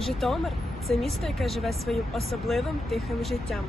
Житомир це місто, яке живе своїм особливим тихим життям.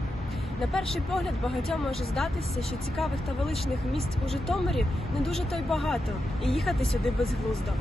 На перший погляд багатьом може здатися, що цікавих та величних місць у Житомирі не дуже то й багато, і їхати сюди безглуздо.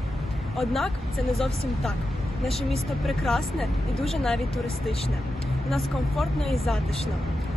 Однак це не зовсім так. Наше місто прекрасне і дуже навіть туристичне. У нас комфортно і затишно.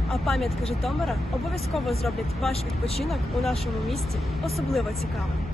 А пам'ятки Житомира обов'язково зроблять ваш відпочинок у нашому місті особливо цікавим.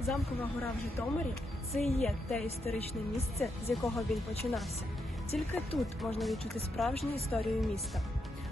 Замкова гора в Житомирі це і є те історичне місце, з якого він починався. Тільки тут можна відчути справжню історію міста.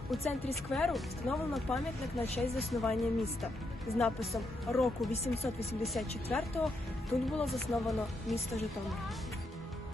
У центрі скверу встановлено пам'ятник на честь заснування міста з написом року 884-го тут було засновано місто Житомир.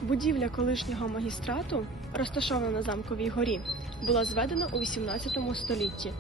Будівля колишнього магістрату, розташована на замковій горі, була зведена у 18 столітті.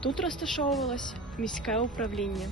Тут розташовувалось міське управління.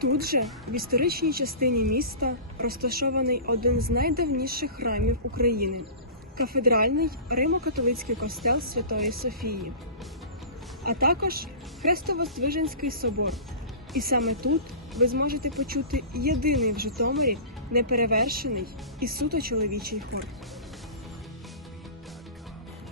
Тут же, в історичній частині міста, розташований один з найдавніших храмів України кафедральний Римо-католицький костел Святої Софії, а також Хрестово-Здвиженський собор. І саме тут ви зможете почути єдиний в Житомирі неперевершений і суто чоловічий хор.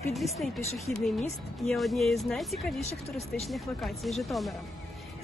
Підвісний пішохідний міст є однією з найцікавіших туристичних локацій Житомира.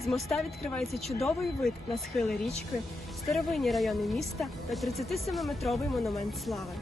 З моста відкривається чудовий вид на схили річки, старовинні райони міста та 37-метровий монумент слави.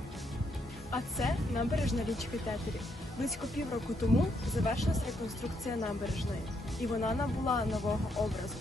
А це набережна річки Тетерів. Близько півроку тому завершилась реконструкція набережної, і вона набула нового образу.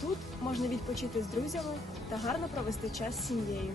Тут можна відпочити з друзями та гарно провести час з сім'єю.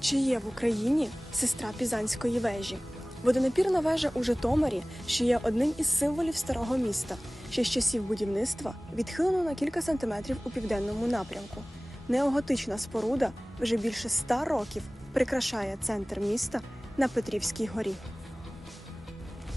Чи є в Україні сестра Пізанської вежі? Водонапірна вежа у Житомирі, що є одним із символів старого міста, ще з часів будівництва відхилено на кілька сантиметрів у південному напрямку. Неоготична споруда вже більше ста років прикрашає центр міста на Петрівській горі.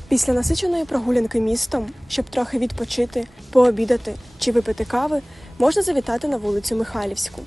Після насиченої прогулянки містом, щоб трохи відпочити, пообідати чи випити кави, можна завітати на вулицю Михайлівську.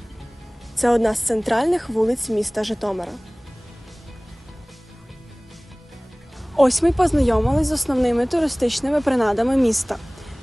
Це одна з центральних вулиць міста Житомира. Ось ми познайомились з основними туристичними принадами міста.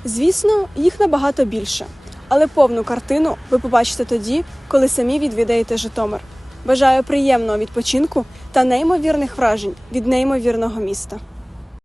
Звісно, їх набагато більше, але повну картину ви побачите тоді, коли самі відвідаєте Житомир. Бажаю приємного відпочинку та неймовірних вражень від неймовірного міста.